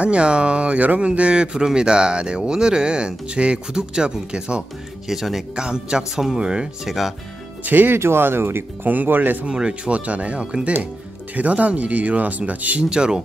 안녕. 여러분들 부릅니다. 네 오늘은 제 구독자분께서 예전에 깜짝 선물 제가 제일 좋아하는 우리 공벌레 선물을 주었잖아요. 근데 대단한 일이 일어났습니다. 진짜로.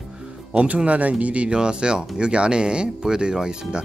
엄청난 일이 일어났어요. 여기 안에 보여드리도록 하겠습니다.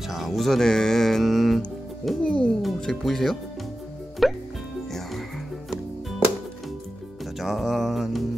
자 우선은 오 저기 보이세요? 이야. 짜잔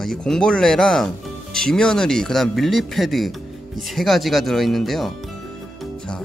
자, 이 공벌레랑 쥐며느리, 그 다음 밀리패드 이 세 가지가 들어있는데요. 자,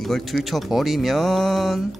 이걸 들쳐버리면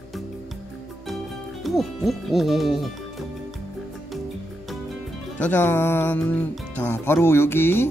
오, 오, 오, 오. 짜잔. 자, 바로 여기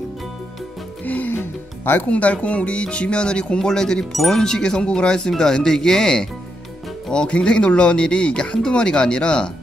알콩달콩 우리 쥐며느리 공벌레들이 번식에 성공을 하였습니다. 근데 이게 어, 굉장히 놀라운 일이 이게 한두 마리가 아니라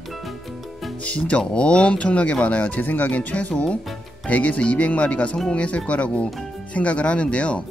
진짜 엄청나게 많아요. 제 생각엔 최소 100에서 200마리가 성공했을 거라고 생각을 하는데요.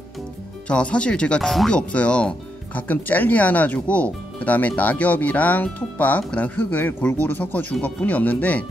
자, 사실 제가 준게 없어요. 가끔 젤리 하나 주고, 그 다음에 낙엽이랑 톱밥, 그 다음 흙을 골고루 섞어 준 것 뿐이 없는데,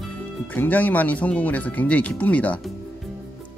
굉장히 많이 성공을 해서 굉장히 기쁩니다.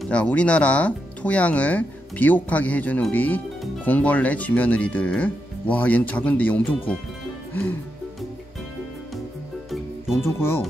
자, 우리나라 토양을 비옥하게 해주는 우리 공벌레 지며느리들. 와, 얘는 작은데 얘 엄청 커. 얘 엄청 커요.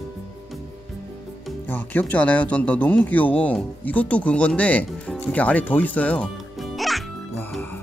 야 귀엽지 않아요? 전 너무 귀여워 이것도 그건데 이게 아래 더 있어요 와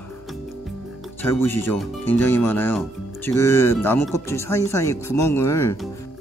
잘 보이시죠? 굉장히 많아요 지금 나무 껍질 사이사이 구멍을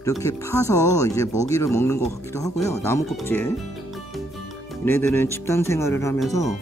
이렇게 파서 이제 먹이를 먹는 것 같기도 하고요 나무 껍질 얘네들은 집단 생활을 하면서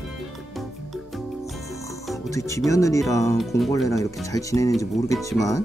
어떻게 지며느리랑 공벌레랑 이렇게 잘 지내는지 모르겠지만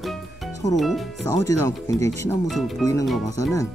서로 싸우지도 않고 굉장히 친한 모습을 보이는 거 봐서는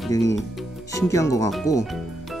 굉장히 신기한 것 같고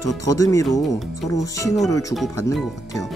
저 더듬이로 서로 신호를 주고 받는 것 같아요.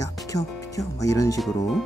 야 비켜 비켜. 막 이런 식으로.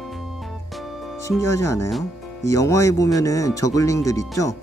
신기하지 않아요? 이 영화에 보면은 저글링들 있죠?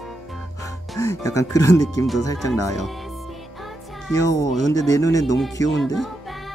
약간 그런 느낌도 살짝 나요. 귀여워. 근데 내 눈엔 너무 귀여운데?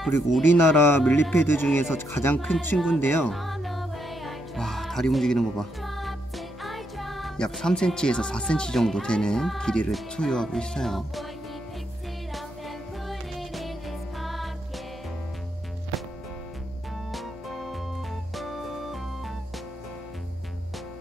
그리고 우리나라 밀리패드 중에서 가장 큰 친구인데요. 와 다리 움직이는 거봐. 약 3cm에서 4cm 정도 되는 길이를 소유하고 있어요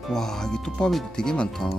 와 여기 톱밥이 되게 많다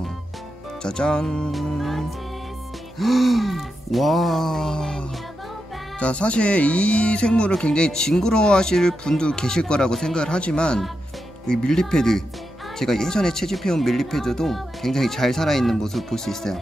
짜잔 와. 자, 사실 이 생물을 굉장히 징그러워 하실 분도 계실 거라고 생각을 하지만, 이 밀리패드, 제가 예전에 채집해온 밀리패드도 굉장히 잘 살아있는 모습을 볼수 있어요.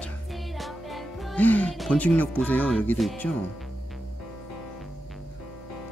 자. 번식력 보세요. 여기도 있죠?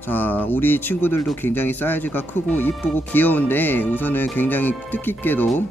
자 우리 친구들도 굉장히 사이즈가 크고 이쁘고 귀여운데 우선은 굉장히 뜻깊게도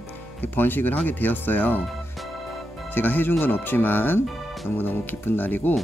번식을 하게 되었어요. 제가 해준 건 없지만 너무너무 기쁜 날이고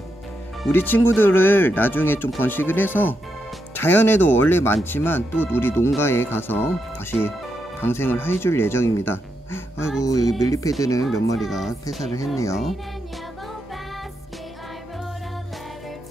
우리 친구들을 나중에 좀 번식을 해서 자연에도 원래 많지만 또 우리 농가에 가서 다시 방생을 해줄 예정입니다. 아이고 이 밀리패드는 몇 마리가 폐사를 했네요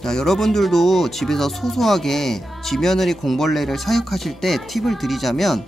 자 여러분들도 집에서 소소하게 지며느리 공벌레를 사육하실 때 팁을 드리자면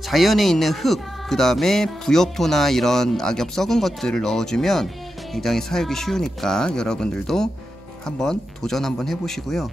자연에 있는 흙, 그 다음에 부엽토나 이런 악엽 썩은 것들을 넣어주면 굉장히 사육이 쉬우니까 여러분들도 한번 도전 한번 해보시고요.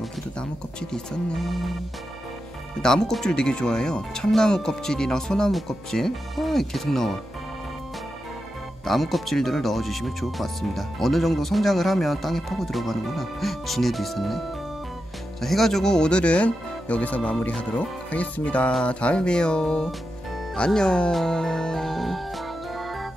여기도 나무 껍질이 있었네. 나무 껍질 되게 좋아해요. 참나무 껍질이랑 소나무 껍질. 어, 계속 나와 나무 껍질들을 넣어주시면 좋을 것 같습니다. 어느 정도 성장을 하면 땅에 파고 들어가는구나. 지네도 있었네. 자 해가지고 오늘은 여기서 마무리 하도록 하겠습니다. 다음에 봬요. 안녕.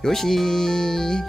요시